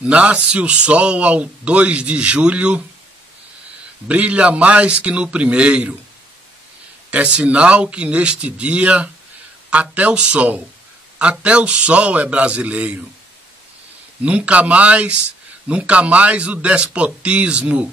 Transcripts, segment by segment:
Nasce o sol ao 2 de julho, brilha mais que no primeiro. É sinal que neste dia até o sol, até o sol é brasileiro. Nunca mais, nunca mais o despotismo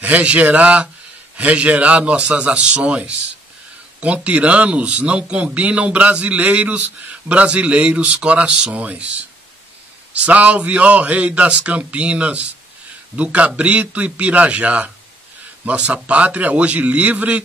regerá, regerá nossas ações. Com tiranos não combinam brasileiros, brasileiros corações. Salve, ó Rei das Campinas, do Cabrito e Pirajá. Nossa pátria hoje livre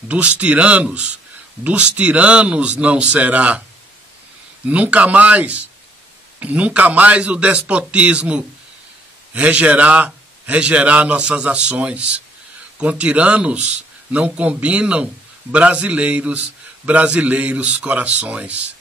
dos tiranos, dos tiranos não será. Nunca mais, nunca mais o despotismo regerá, regerá nossas ações. Com tiranos não combinam brasileiros, brasileiros corações.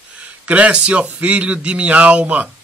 Cresce, ó filho de minha alma,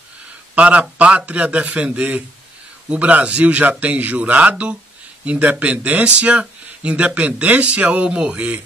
para a pátria defender. O Brasil já tem jurado independência, independência ou morrer.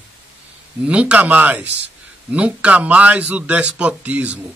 Nunca mais, nunca mais o despotismo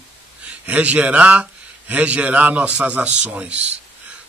regerá, regerá nossas ações.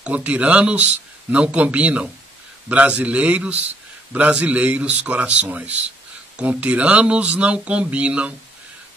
Com tiranos não combinam brasileiros, brasileiros corações. Com tiranos não combinam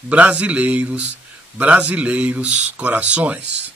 brasileiros, brasileiros corações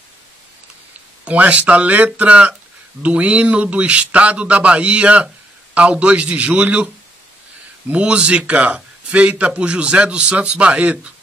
com esta letra do hino do estado da Bahia ao 2 de julho, música feita por José dos Santos Barreto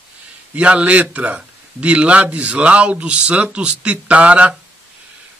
e a letra de Ladislau dos Santos Titara.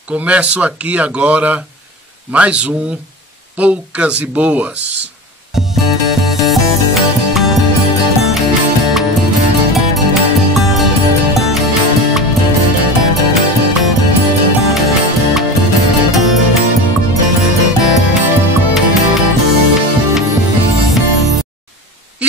Começo aqui agora mais um Poucas e Boas.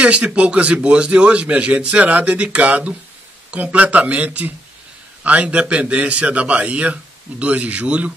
Este Poucas e Boas de hoje, minha gente, será dedicado completamente à independência da Bahia, o 2 de julho,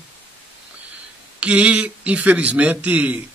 que infelizmente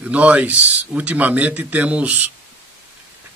nós ultimamente temos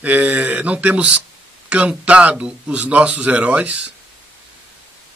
é, não temos cantado os nossos heróis.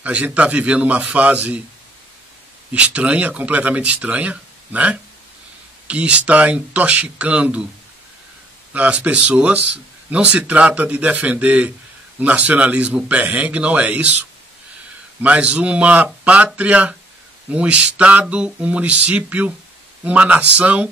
A gente está vivendo uma fase estranha, completamente estranha, né? Que está intoxicando as pessoas. Não se trata de defender o nacionalismo perrengue, não é isso. Mas uma pátria, um estado, um município, uma nação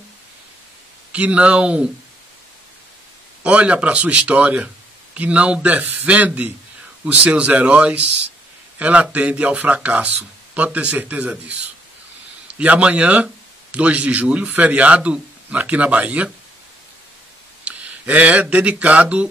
que não olha para a sua história, que não defende os seus heróis, ela tende ao fracasso. Pode ter certeza disso. E amanhã, 2 de julho, feriado aqui na Bahia, é dedicado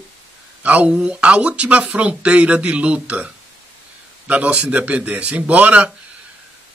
ao, à última fronteira de luta da nossa independência. Embora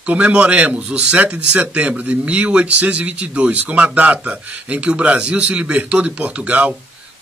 comemoremos o 7 de setembro de 1822 como a data em que o Brasil se libertou de Portugal,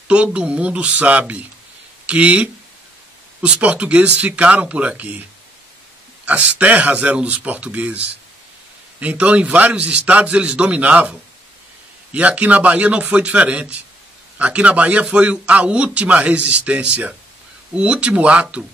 todo mundo sabe que os portugueses ficaram por aqui. As terras eram dos portugueses. Então, em vários estados eles dominavam. E aqui na Bahia não foi diferente. Aqui na Bahia foi a última resistência, o último ato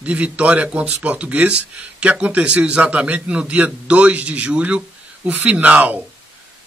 de vitória contra os portugueses, que aconteceu exatamente no dia 2 de julho, o final,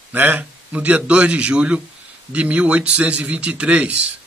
né? No dia 2 de julho de 1823.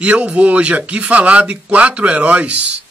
E eu vou hoje aqui falar de quatro heróis.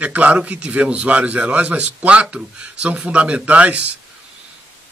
É claro que tivemos vários heróis, mas quatro são fundamentais.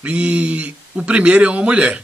E o primeiro é uma mulher.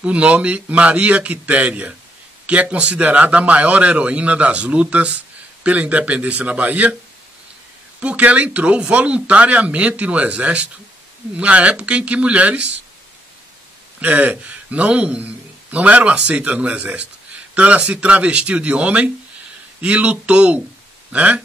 O nome Maria Quitéria que é considerada a maior heroína das lutas pela independência na Bahia, porque ela entrou voluntariamente no Exército, na época em que mulheres é, não, não eram aceitas no Exército. Então ela se travestiu de homem e lutou né,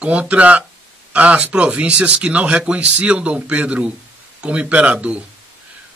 contra as províncias que não reconheciam Dom Pedro como imperador.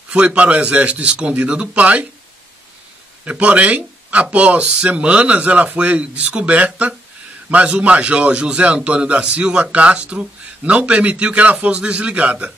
Foi para o exército escondida do pai Porém, após semanas, ela foi descoberta, mas o major José Antônio da Silva Castro não permitiu que ela fosse desligada.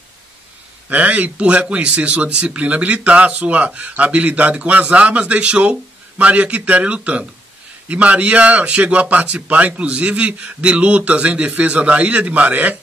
É, e por reconhecer sua disciplina militar, sua habilidade com as armas, deixou Maria Quitéria lutando. E Maria chegou a participar, inclusive, de lutas em defesa da Ilha de Maré,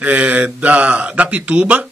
é, da, da Pituba,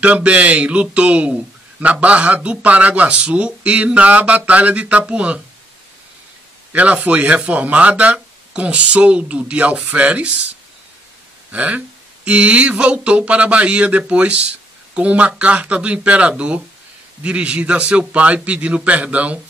também lutou na Barra do Paraguaçu e na Batalha de Itapuã. Ela foi reformada com soldo de alferes né, e voltou para a Bahia depois com uma carta do imperador dirigida a seu pai pedindo perdão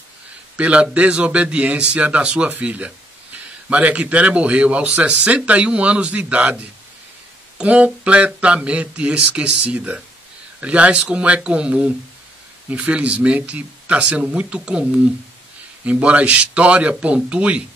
pela desobediência da sua filha. Maria Quitéria morreu aos 61 anos de idade, completamente esquecida. Aliás, como é comum, infelizmente está sendo muito comum, embora a história pontue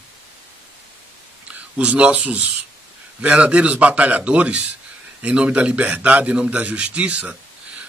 os nossos verdadeiros batalhadores em nome da liberdade, em nome da justiça,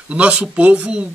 o nosso povo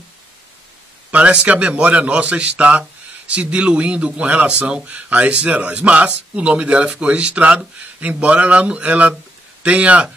parece que a memória nossa está se diluindo com relação a esses heróis. Mas o nome dela ficou registrado, embora ela, ela tenha.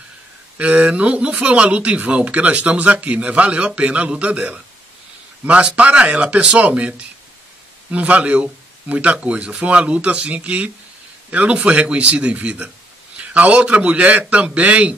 É, não, não foi uma luta em vão, porque nós estamos aqui, né? Valeu a pena a luta dela. Mas para ela, pessoalmente, não valeu muita coisa. Foi uma luta assim que ela não foi reconhecida em vida. A outra mulher também,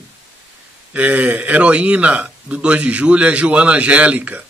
é, heroína do 2 de julho, é Joana Angélica.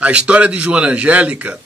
A história de Joana Angélica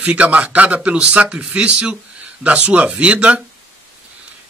fica marcada pelo sacrifício da sua vida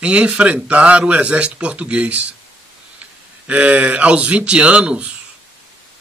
em enfrentar o exército português. É, aos 20 anos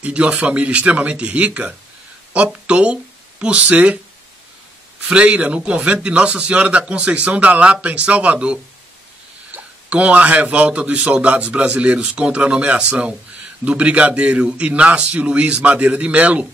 e de uma família extremamente rica, optou por ser freira no convento de Nossa Senhora da Conceição da Lapa, em Salvador. Com a revolta dos soldados brasileiros contra a nomeação do brigadeiro Inácio Luiz Madeira de Melo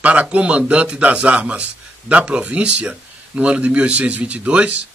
para comandante das armas da província, no ano de 1822,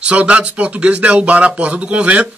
soldados portugueses derrubaram a porta do convento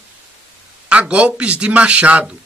a golpes de machado.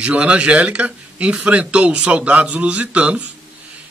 Joana Angélica enfrentou os soldados lusitanos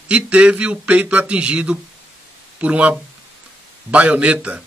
e teve o peito atingido por uma baioneta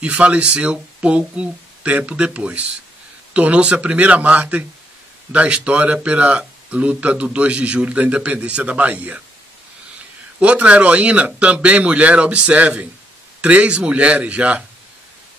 e faleceu pouco tempo depois. Tornou-se a primeira mártir da história pela luta do 2 de julho da independência da Bahia. Outra heroína, também mulher, observem, três mulheres já,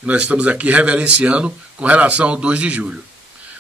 nós estamos aqui reverenciando com relação ao 2 de julho.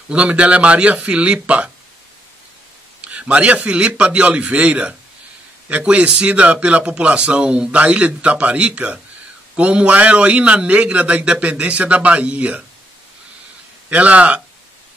O nome dela é Maria Filipa. Maria Filipa de Oliveira é conhecida pela população da ilha de Taparica como a heroína negra da independência da Bahia. Ela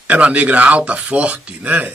era uma negra alta, forte, né?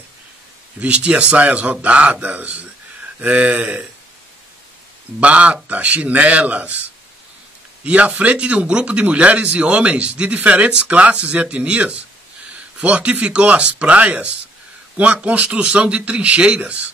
vestia saias rodadas, é, bata, chinelas. E à frente de um grupo de mulheres e homens de diferentes classes e etnias, fortificou as praias com a construção de trincheiras.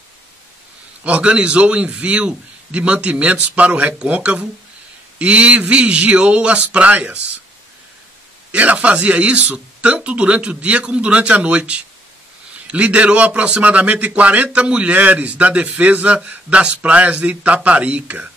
Organizou o envio de mantimentos para o recôncavo e vigiou as praias. Ela fazia isso tanto durante o dia como durante a noite liderou aproximadamente 40 mulheres da defesa das praias de Itaparica,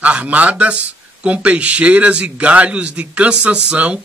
armadas com peixeiras e galhos de cansanção,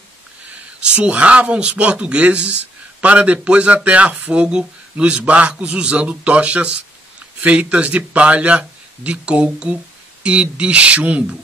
surravam os portugueses para depois atear fogo nos barcos usando tochas feitas de palha, de coco e de chumbo.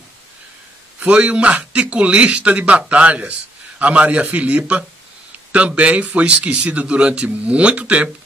Foi uma articulista de batalhas, a Maria Filipa, também foi esquecida durante muito tempo,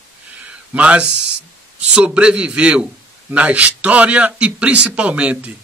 mas sobreviveu na história e principalmente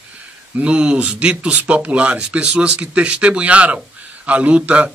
nos ditos populares, pessoas que testemunharam a luta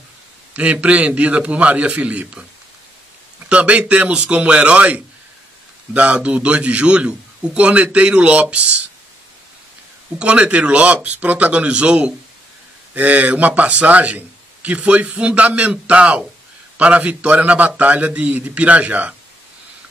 empreendida por Maria Filipa. Também temos como herói da, do 2 de julho o corneteiro Lopes. O corneteiro Lopes protagonizou é, uma passagem que foi fundamental para a vitória na Batalha de, de Pirajá.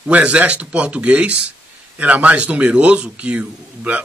O exército português era mais numeroso que o,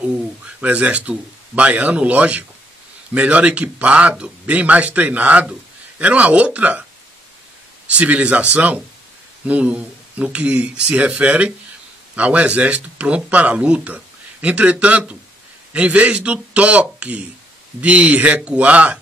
o, o exército baiano, lógico, melhor equipado, bem mais treinado. Era uma outra civilização no, no que se refere ao exército pronto para a luta. Entretanto, em vez do toque de recuar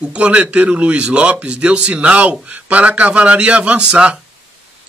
o corneteiro Luiz Lopes deu sinal para a cavalaria avançar.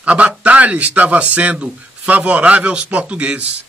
A batalha estava sendo favorável aos portugueses.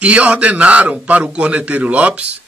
E ordenaram para o corneteiro Lopes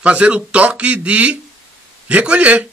fazer o toque de recolher.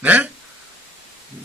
Né?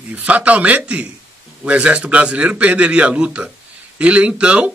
E fatalmente o exército brasileiro perderia a luta. Ele então,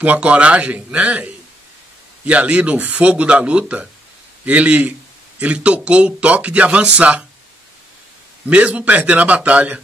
com a coragem, né? E ali no fogo da luta, ele, ele tocou o toque de avançar. Mesmo perdendo a batalha,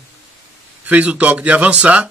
fez o toque de avançar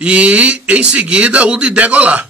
e em seguida o de degolar.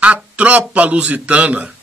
A tropa lusitana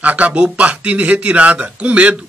acabou partindo em retirada, com medo,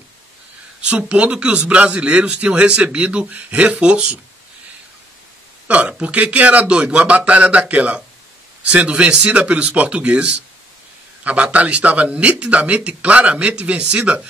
supondo que os brasileiros tinham recebido reforço. Ora, porque quem era doido? Uma batalha daquela sendo vencida pelos portugueses, a batalha estava nitidamente, claramente vencida,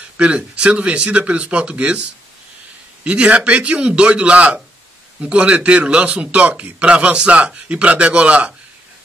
sendo vencida pelos portugueses, e de repente um doido lá, um corneteiro, lança um toque para avançar e para degolar.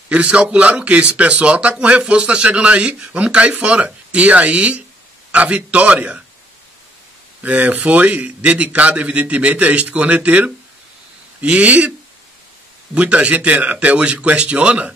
Eles calcularam o que? Esse pessoal está com reforço, está chegando aí, vamos cair fora. E aí a vitória é, foi dedicada, evidentemente, a este corneteiro. E muita gente até hoje questiona,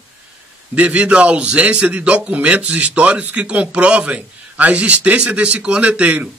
devido à ausência de documentos históricos que comprovem a existência desse corneteiro.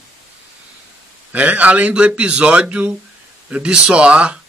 É, além do episódio de soar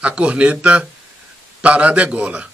a corneta para a degola.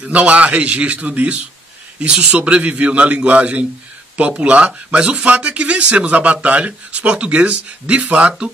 Não há registro disso. Isso sobreviveu na linguagem popular, mas o fato é que vencemos a batalha, os portugueses de fato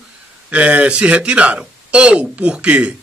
é, se retiraram. Ou porque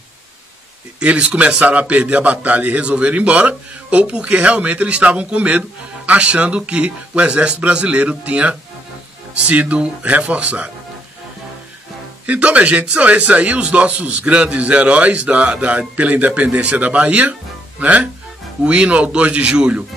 eles começaram a perder a batalha e resolveram ir embora, ou porque realmente eles estavam com medo, achando que o exército brasileiro tinha sido reforçado. Então, minha gente, são esses aí os nossos grandes heróis da, da, pela independência da Bahia. Né? O hino ao 2 de julho,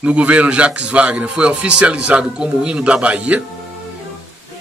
no governo Jacques Wagner, foi oficializado como o hino da Bahia.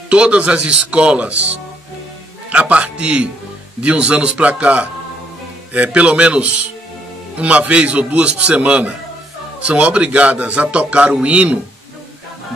Todas as escolas, a partir de uns anos para cá, é, pelo menos uma vez ou duas por semana, são obrigadas a tocar o hino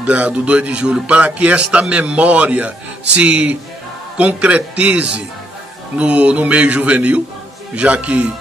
da, do 2 de julho para que esta memória se concretize no, no meio juvenil, já que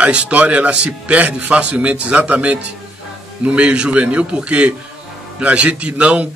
a história ela se perde facilmente exatamente no meio juvenil, porque a gente não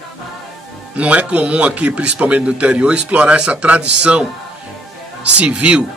não é comum aqui, principalmente no interior, explorar essa tradição civil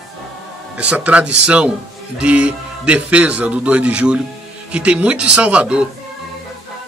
essa tradição de defesa do 2 de julho, que tem muito em Salvador,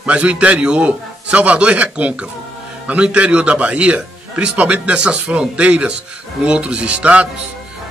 mas o interior, Salvador e Recôncavo, mas no interior da Bahia, principalmente nessas fronteiras com outros estados,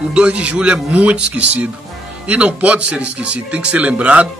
o 2 de julho é muito esquecido. E não pode ser esquecido, tem que ser lembrado.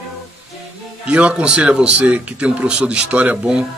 E eu aconselho a você que tem um professor de história bom,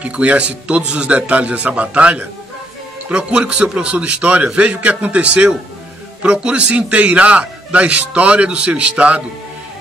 que conhece todos os detalhes dessa batalha, procure com o seu professor de história, veja o que aconteceu. Procure se inteirar da história do seu estado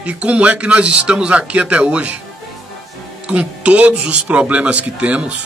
e como é que nós estamos aqui até hoje, com todos os problemas que temos,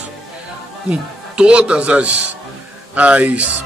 com todas as, as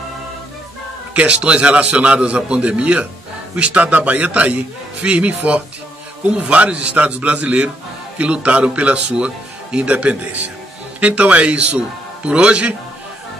questões relacionadas à pandemia, o estado da Bahia está aí, firme e forte, como vários estados brasileiros que lutaram pela sua independência. Então é isso por hoje.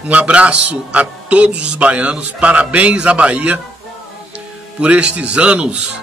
Um abraço a todos os baianos, parabéns à Bahia por estes anos.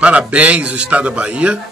Parabéns, o Estado da Bahia,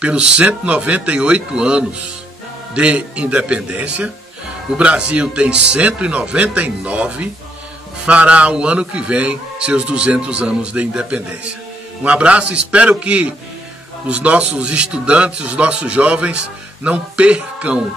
pelos 198 anos de independência. O Brasil tem 199, fará o ano que vem seus 200 anos de independência. Um abraço, espero que os nossos estudantes, os nossos jovens não percam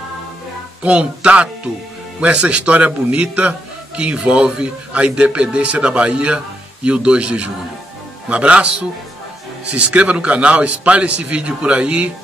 contato com essa história bonita que envolve a independência da Bahia e o 2 de julho. Um abraço, se inscreva no canal, espalhe esse vídeo por aí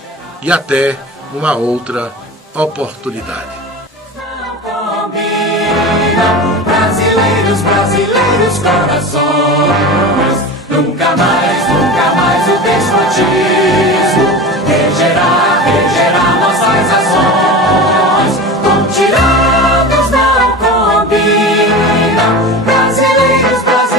e até uma outra oportunidade. Brasileiros, brasileiros, corações, nunca mais, nunca mais.